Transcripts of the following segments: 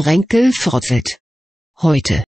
Frenkel Frotzelt. Heute.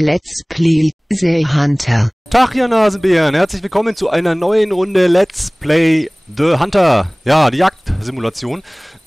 Let's Play The Hunter. Tag, ihr Nasenbären. Herzlich willkommen zu einer neuen Runde Let's Play The Hunter. Ja, die Jagdsimulation.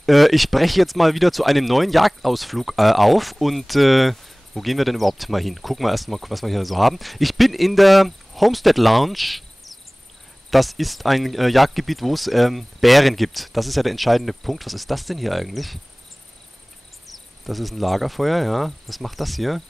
Äh, ich breche jetzt mal wieder zu einem neuen Jagdausflug äh, auf. Und äh, wo gehen wir denn überhaupt mal hin? Gucken wir erstmal, was wir hier so haben. Ich bin in der Homestead Lounge. Das ist ein äh, Jagdgebiet, wo es ähm, Bären gibt. Das ist ja der entscheidende Punkt. Was ist das denn hier eigentlich? Das ist ein Lagerfeuer, ja. Was macht das hier?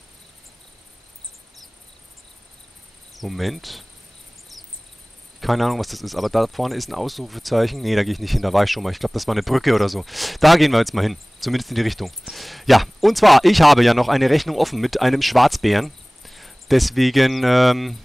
Moment. Keine Ahnung, was das ist, aber da vorne ist ein Ausrufezeichen. Nee, da gehe ich nicht hin, da war ich schon mal. Ich glaube, das war eine Brücke oder so. Da gehen wir jetzt mal hin. Zumindest in die Richtung. Ja, und zwar, ich habe ja noch eine Rechnung offen mit einem Schwarzbären. Deswegen ähm,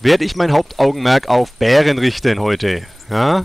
werde ich mein Hauptaugenmerk auf Bären richten heute. Ja,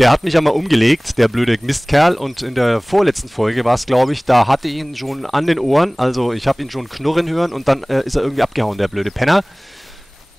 der hat mich ja mal umgelegt, der blöde Mistkerl. Und in der vorletzten Folge war es, glaube ich, da hatte ich ihn schon an den Ohren. Also ich habe ihn schon knurren hören und dann äh, ist er irgendwie abgehauen, der blöde Penner.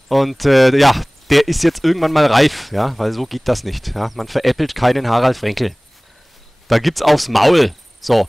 Und äh, ja, der ist jetzt irgendwann mal reif, ja, weil so geht das nicht. Ja? Man veräppelt keinen Harald Frenkel. Da gibt's aufs Maul. So.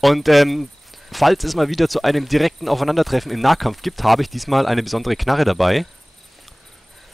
Und ähm, falls es mal wieder zu einem direkten Aufeinandertreffen im Nahkampf gibt, habe ich diesmal eine besondere Knarre dabei.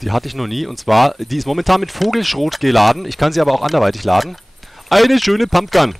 Die hatte ich noch nie. Und zwar, die ist momentan mit Vogelschrot geladen. Ich kann sie aber auch anderweitig laden. Eine schöne Pumpgun.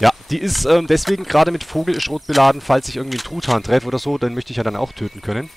Ja, die ist ähm, deswegen gerade mit Vogelschrot beladen, falls ich irgendwie einen Truthahn treffe oder so, dann möchte ich ja dann auch töten können.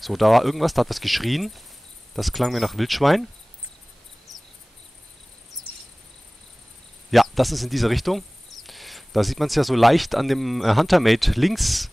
So, da war irgendwas, da hat was geschrien. Das klang mir nach Wildschwein. Ja, das ist in dieser Richtung. Da sieht man es ja so leicht an dem äh, Huntermate links,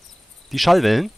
die Schallwellen.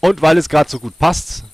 Und weil es gerade so gut passt,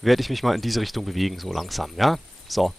werde ich mich mal in diese Richtung bewegen, so langsam, ja? So.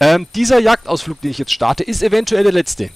Ähm, dieser Jagdausflug, den ich jetzt starte, ist eventuell der letzte.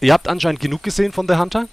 Ihr habt anscheinend genug gesehen von der Hunter.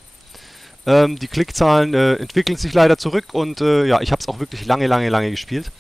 Ähm, die Klickzahlen äh, entwickeln sich leider zurück und äh, ja, ich habe es auch wirklich lange, lange, lange gespielt.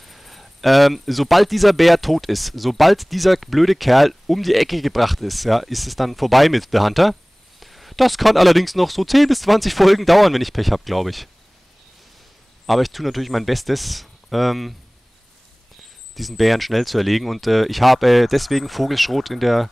Ähm, sobald dieser Bär tot ist, sobald dieser blöde Kerl um die Ecke gebracht ist, ja, ist es dann vorbei mit der Hunter. Das kann allerdings noch so 10 bis 20 Folgen dauern, wenn ich Pech habe, glaube ich. Aber ich tue natürlich mein Bestes, ähm, diesen Bären schnell zu erlegen. Und äh, ich habe äh, deswegen Vogelschrot in der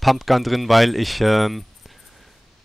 Pumpgun drin, weil ich ähm,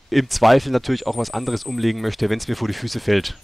im Zweifel natürlich auch was anderes umlegen möchte, wenn es mir vor die Füße fällt.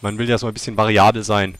Man will ja so ein bisschen variabel sein.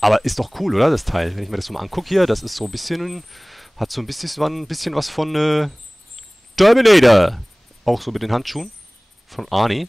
Aber ist doch cool, oder, das Teil? Wenn ich mir das so mal angucke hier, das ist so ein bisschen, hat so ein bisschen, ein bisschen was von, äh, Terminator. Auch so mit den Handschuhen. Von Arnie.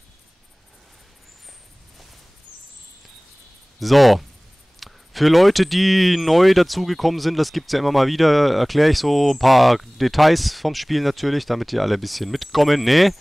So. Für Leute, die neu dazugekommen sind, das gibt es ja immer mal wieder, erkläre ich so ein paar Details vom Spiel natürlich, damit ihr alle ein bisschen mitkommen. Ne?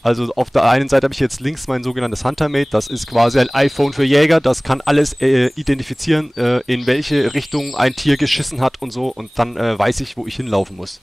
Also auf der einen Seite habe ich jetzt links mein sogenanntes Huntermate, das ist quasi ein iPhone für Jäger, das kann alles äh, identifizieren, äh, in welche Richtung ein Tier geschissen hat und so und dann äh, weiß ich, wo ich hinlaufen muss.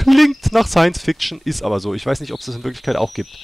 Klingt nach Science Fiction, ist aber so. Ich weiß nicht, ob es das in Wirklichkeit auch gibt.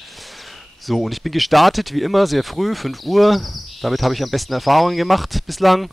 So, und ich bin gestartet, wie immer, sehr früh, 5 Uhr. Damit habe ich am besten Erfahrungen gemacht bislang.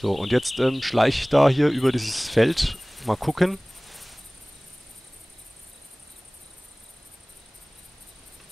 So, und jetzt ähm, schleiche ich da hier über dieses Feld. Mal gucken.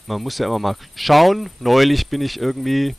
Man muss ja immer mal schauen. Neulich bin ich irgendwie...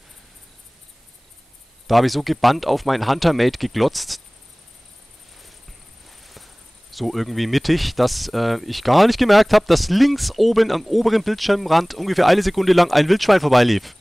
Da habe ich so gebannt auf meinen Huntermate geglotzt, so irgendwie mittig, dass äh, ich gar nicht gemerkt habe, dass links oben am oberen Bildschirmrand ungefähr eine Sekunde lang ein Wildschwein vorbeilief.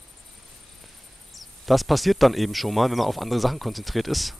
Das passiert dann eben schon mal, wenn man auf andere Sachen konzentriert ist.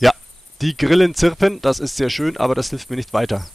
Ja, die Grillen zirpen, das ist sehr schön, aber das hilft mir nicht weiter.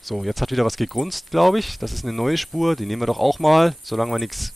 So, jetzt hat wieder was gegrunzt, glaube ich. Das ist eine neue Spur, die nehmen wir doch auch mal, solange wir nichts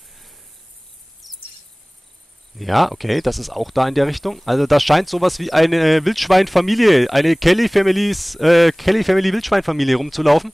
ja, okay, das ist auch da in der Richtung. Also da scheint sowas wie eine Wildschweinfamilie, eine Kelly Families, äh, Kelly Family Wildschweinfamilie rumzulaufen.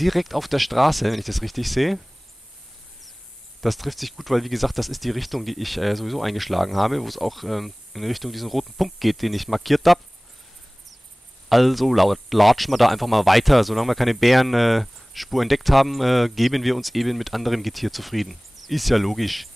Direkt auf der Straße, wenn ich das richtig sehe. Das trifft sich gut, weil wie gesagt, das ist die Richtung, die ich äh, sowieso eingeschlagen habe, wo es auch ähm, in Richtung diesen roten Punkt geht, den ich markiert habe. Also latschen wir da einfach mal weiter. Solange wir keine Bärenspur äh, entdeckt haben, äh, geben wir uns eben mit anderem Getier zufrieden. Ist ja logisch.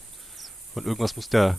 Von irgendwas muss der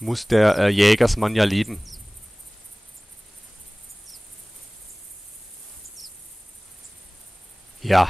muss der äh, Jägersmann ja leben. Ja,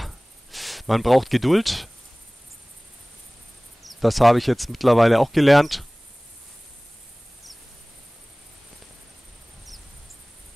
man braucht Geduld. Das habe ich jetzt mittlerweile auch gelernt.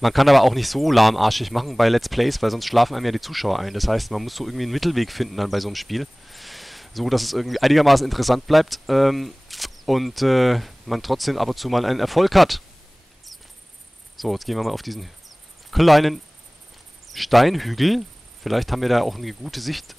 Man kann aber auch nicht so lahmarschig machen bei Let's Plays, weil sonst schlafen einem ja die Zuschauer ein. Das heißt, man muss so irgendwie einen Mittelweg finden dann bei so einem Spiel. So, dass es irgendwie einigermaßen interessant bleibt ähm, und äh, man trotzdem ab und zu mal einen Erfolg hat. So, jetzt gehen wir mal auf diesen kleinen Steinhügel. Vielleicht haben wir da auch eine gute Sicht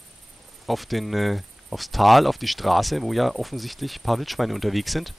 auf den, äh, aufs Tal, auf die Straße, wo ja offensichtlich ein paar Wildschweine unterwegs sind.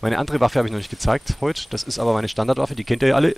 Meine andere Waffe habe ich noch nicht gezeigt heute. Das ist aber meine Standardwaffe, die kennt ihr ja alle.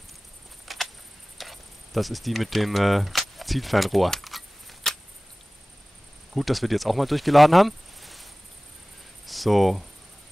Das ist die mit dem äh, Zielfernrohr. Gut, dass wir die jetzt auch mal durchgeladen haben. So.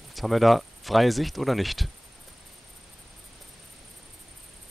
Jetzt haben wir da freie Sicht oder nicht?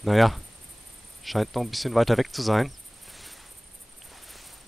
Naja. Scheint noch ein bisschen weiter weg zu sein.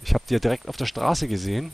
Ich habe die ja direkt auf der Straße gesehen.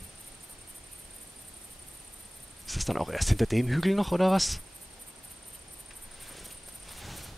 Ist das dann auch erst hinter dem Hügel noch, oder was?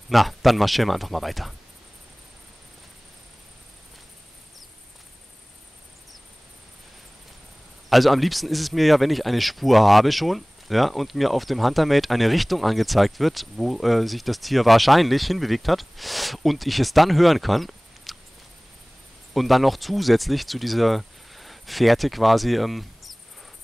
Na, dann marschieren wir einfach mal weiter. Also am liebsten ist es mir ja, wenn ich eine Spur habe schon, ja, und mir auf dem Huntermate eine Richtung angezeigt wird, wo äh, sich das Tier wahrscheinlich hinbewegt hat und ich es dann hören kann und dann noch zusätzlich zu dieser Fährte quasi ähm,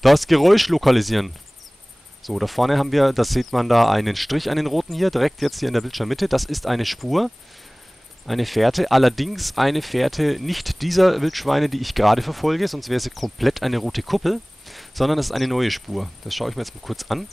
das Geräusch lokalisieren. So, da vorne haben wir, das sieht man da, einen Strich, einen roten hier, direkt jetzt hier in der Bildschirmmitte. Das ist eine Spur eine Fährte, allerdings eine Fährte nicht dieser Wildschweine, die ich gerade verfolge, sonst wäre sie komplett eine rote Kuppel, sondern das ist eine neue Spur. Das schaue ich mir jetzt mal kurz an.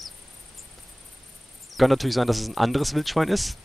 Kann natürlich sein, dass es ein anderes Wildschwein ist.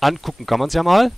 Angucken kann man es ja mal.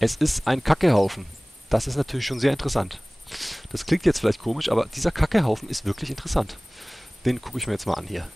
Es ist ein Kackehaufen. Das ist natürlich schon sehr interessant. Das klingt jetzt vielleicht komisch, aber dieser Kackehaufen ist wirklich interessant. Den gucke ich mir jetzt mal an hier.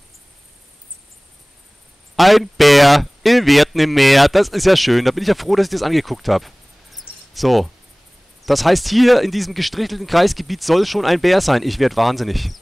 Ein Bär im Vietnam-Meer. Das ist ja schön. Da bin ich ja froh, dass ich das angeguckt habe. So. Das heißt, hier in diesem gestrichelten Kreisgebiet soll schon ein Bär sein. Ich werde wahnsinnig.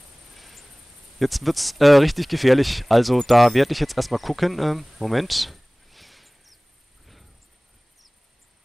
Jetzt wird's äh, richtig gefährlich. Also da werde ich jetzt erstmal gucken. Ähm, Moment.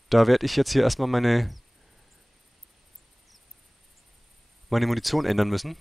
Da werde ich jetzt hier erstmal meine meine Munition ändern müssen.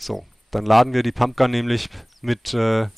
So, dann laden wir die Pumpgun nämlich mit äh,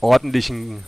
ordentlichen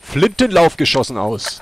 Flintenlaufgeschossen aus.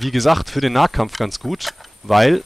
Wie gesagt, für den Nahkampf ganz gut, weil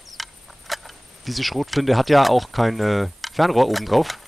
diese Schrotflinte hat ja auch kein äh, Fernrohr oben drauf.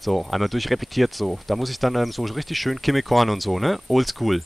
So, einmal durchrepetiert so. Da muss ich dann ähm, so richtig schön Kimmekorn und so, ne? Oldschool.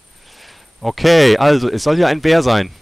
Okay, also, es soll hier ein Bär sein.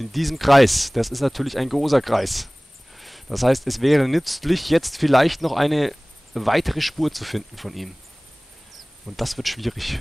In diesem Kreis. Das ist natürlich ein großer Kreis. Das heißt, es wäre nützlich, jetzt vielleicht noch eine weitere Spur zu finden von ihm. Und das wird schwierig.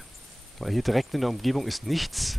Weil hier direkt in der Umgebung ist nichts.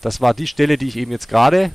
Das war die Stelle, die ich eben jetzt gerade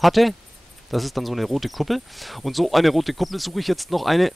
hatte. Das ist dann so eine rote Kuppel. Und so eine rote Kuppel suche ich jetzt noch eine,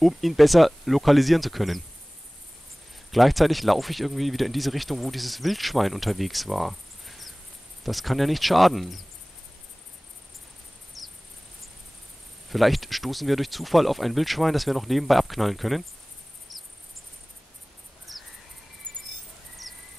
um ihn besser lokalisieren zu können. Gleichzeitig laufe ich irgendwie wieder in diese Richtung, wo dieses Wildschwein unterwegs war. Das kann ja nicht schaden. Vielleicht stoßen wir durch Zufall auf ein Wildschwein, das wir noch nebenbei abknallen können.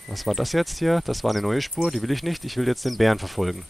Was war das jetzt hier? Das war eine neue Spur, die will ich nicht. Ich will jetzt den Bären verfolgen.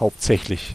Hauptsächlich.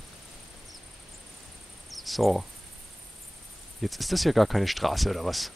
So. Jetzt ist das hier gar keine Straße, oder was?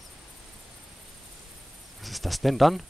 Was ist das denn dann?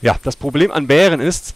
Ja, das Problem an Bären ist,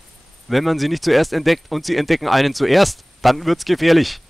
wenn man sie nicht zuerst entdeckt und sie entdecken einen zuerst, dann wird's gefährlich.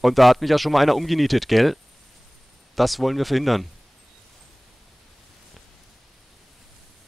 Und da hat mich ja schon mal einer umgenietet, gell? Das wollen wir verhindern.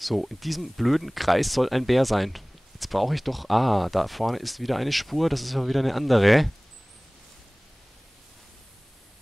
So, in diesem blöden Kreis soll ein Bär sein. Jetzt brauche ich doch... Ah, da vorne ist wieder eine Spur. Das ist aber wieder eine andere.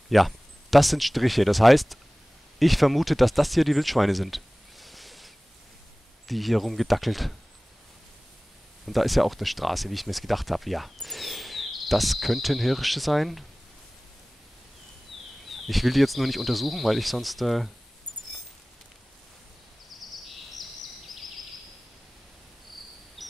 Ja, das sind Striche. Das heißt, ich vermute, dass das hier die Wildschweine sind. Die hier rumgedackelt und da ist ja auch eine Straße, wie ich mir es gedacht habe. Ja, das könnten Hirsche sein. Ich will die jetzt nur nicht untersuchen, weil ich sonst... Äh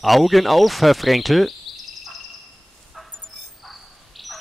Augen auf, Herr Frenkel!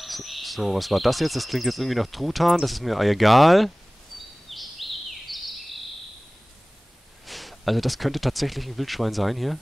So, So, was war das jetzt? Das klingt jetzt irgendwie nach Truthahn. Das ist mir egal. Also das könnte tatsächlich ein Wildschwein sein hier.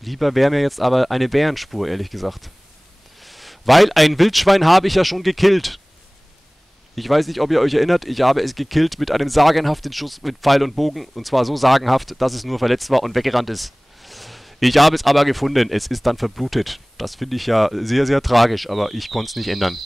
Lieber wäre mir jetzt aber eine Bärenspur, ehrlich gesagt. Weil ein Wildschwein habe ich ja schon gekillt. Ich weiß nicht, ob ihr euch erinnert, ich habe es gekillt mit einem sagenhaften Schuss mit Pfeil und Bogen. Und zwar so sagenhaft, dass es nur verletzt war und weggerannt ist. Ich habe es aber gefunden. Es ist dann verblutet. Das finde ich ja sehr, sehr tragisch, aber ich konnte es nicht ändern.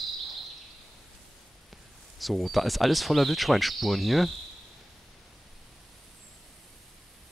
So, da ist alles voller Wildschweinspuren hier.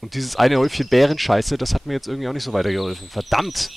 Und dieses eine Häufchen Bärenscheiße, das hat mir jetzt irgendwie auch nicht so weitergeholfen. Verdammt!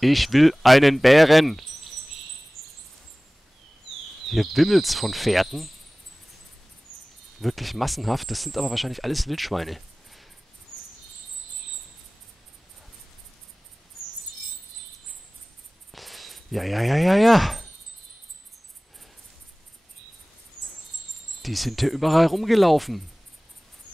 Ich will einen Bären! Hier wimmelt's von Pferden. Wirklich massenhaft. Das sind aber wahrscheinlich alles Wildschweine. Ja, ja, ja, ja, ja. Die sind hier überall rumgelaufen.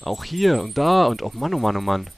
Auch hier und da und oh Mann, oh Mann, oh Mann.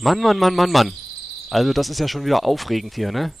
Mann, Mann, Mann, Mann, Mann. Also das ist ja schon wieder aufregend hier, ne?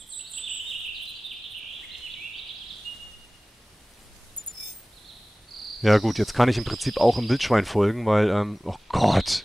Ja gut, jetzt kann ich im Prinzip auch im Wildschwein folgen, weil, ähm, oh Gott.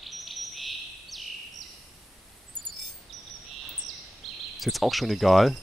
Ist jetzt auch schon egal.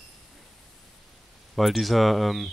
Weil dieser, ähm...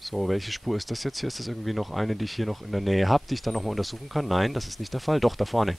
So, welche Spur ist das jetzt hier? Ist das irgendwie noch eine, die ich hier noch in der Nähe habe, die ich dann nochmal untersuchen kann? Nein, das ist nicht der Fall. Doch, da vorne.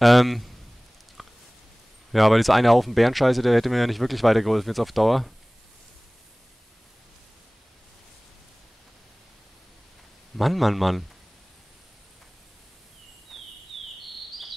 Ähm... Ja, weil dieser eine Haufen Bärenscheiße, der hätte mir ja nicht wirklich weitergeholfen jetzt auf Dauer. Mann, Mann, Mann.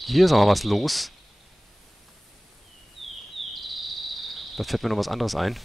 Hier ist aber was los. Da fällt mir noch was anderes ein.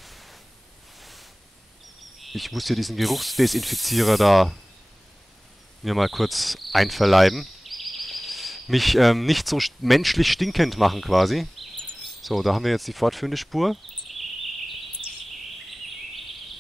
Ich muss hier diesen Geruchsdesinfizierer da mir mal kurz einverleiben. Mich ähm, nicht so menschlich stinkend machen quasi. So, da haben wir jetzt die fortführende Spur.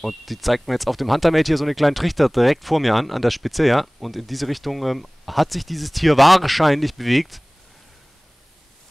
Und die zeigt mir jetzt auf dem Huntermate hier so einen kleinen Trichter direkt vor mir an, an der Spitze, ja. Und in diese Richtung ähm, hat sich dieses Tier wahrscheinlich bewegt.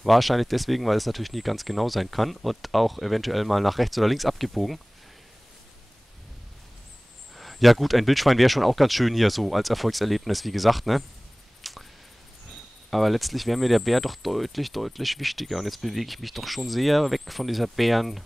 Wahrscheinlich deswegen, weil es natürlich nie ganz genau sein kann und auch eventuell mal nach rechts oder links abgebogen. Ja gut, ein Wildschwein wäre schon auch ganz schön hier so als Erfolgserlebnis, wie gesagt, ne? Aber letztlich wäre mir der Bär doch deutlich, deutlich wichtiger. Und jetzt bewege ich mich doch schon sehr weg von dieser Bären...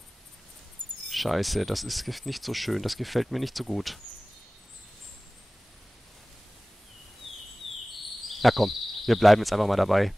Scheiße, das ist nicht so schön. Das gefällt mir nicht so gut. Na komm, wir bleiben jetzt einfach mal dabei.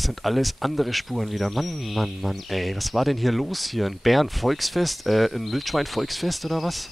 Das sind alles andere Spuren wieder. Mann, Mann, Mann, ey. Was war denn hier los hier? Ein Bären-Volksfest? Äh, ein Wildschwein-Volksfest oder was?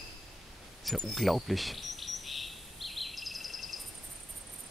Ist ja unglaublich.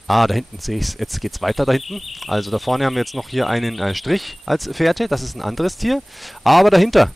Ah, da hinten sehe ich es. Jetzt geht's weiter da hinten. Also da vorne haben wir jetzt noch hier einen äh, Strich als Fährte. Das ist ein anderes Tier. Aber dahinter.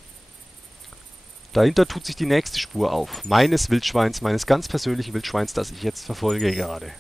Dahinter tut sich die nächste Spur auf. Meines Wildschweins, meines ganz persönlichen Wildschweins, das ich jetzt verfolge gerade.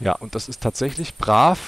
Ja, und das ist tatsächlich brav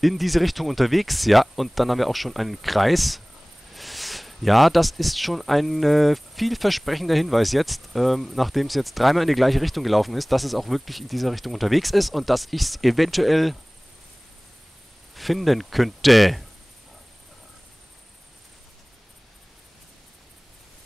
in diese Richtung unterwegs. Ja, und dann haben wir auch schon einen Kreis. Ja, das ist schon ein äh, vielversprechender Hinweis jetzt, ähm, nachdem es jetzt dreimal in die gleiche Richtung gelaufen ist, dass es auch wirklich in dieser Richtung unterwegs ist und dass ich es eventuell finden könnte.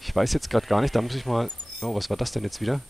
Ich weiß jetzt gerade gar nicht, da muss ich mal... Oh, was war das denn jetzt wieder?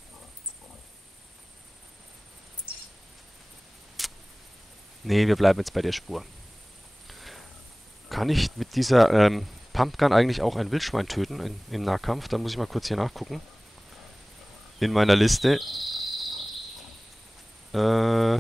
Nee, wir bleiben jetzt bei der Spur. Kann ich mit dieser ähm, Pumpgun eigentlich auch ein Wildschwein töten in, im Nahkampf? Da muss ich mal kurz hier nachgucken. In meiner Liste. Äh...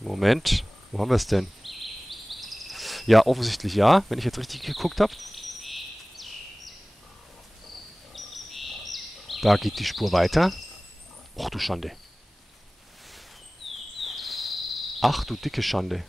Moment. Wo haben wir es denn? Ja, offensichtlich ja, wenn ich jetzt richtig geguckt habe. Da geht die Spur weiter. Och du Schande. Ach du dicke Schande.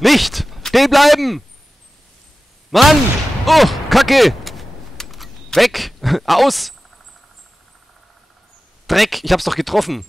Nicht! Stehen bleiben! Mann! Oh, Kacke! Weg! Aus! Dreck! Ich hab's doch getroffen!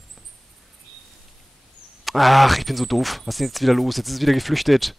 Ach, ich bin so doof. Was ist denn jetzt wieder los? Jetzt ist es wieder geflüchtet.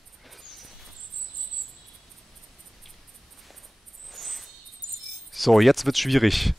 So, jetzt wird's schwierig.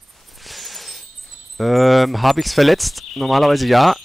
Ähm, habe ich's verletzt? Normalerweise ja.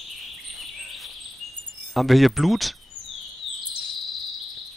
Haben wir hier Blut?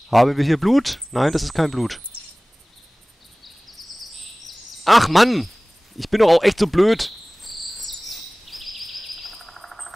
Haben wir hier Blut? Nein, das ist kein Blut. Ach Mann! Ich bin doch auch echt so blöd.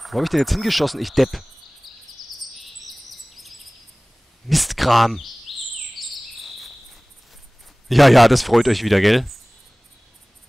Wo habe ich denn jetzt hingeschossen, ich Depp? Mistkram. Ja, ja, das freut euch wieder, gell?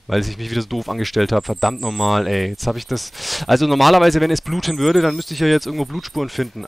Weil ich mich wieder so doof angestellt habe. Verdammt nochmal, ey. Jetzt habe ich das... Also normalerweise, wenn es bluten würde, dann müsste ich ja jetzt irgendwo Blutspuren finden.